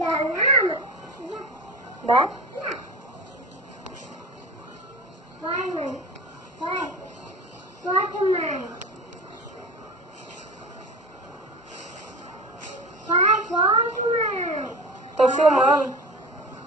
Dá? Vai, mãe. Vai. Pode, mãe. Vai, pode, mãe. Tô filmando.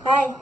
Vai.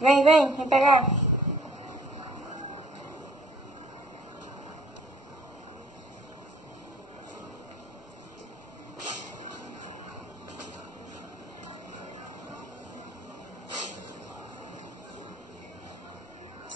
Vem, vem, vem pegar.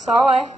Sol, é? É.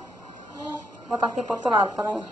Vou botar aqui pro outro lado, peraí.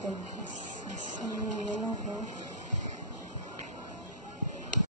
Entendi.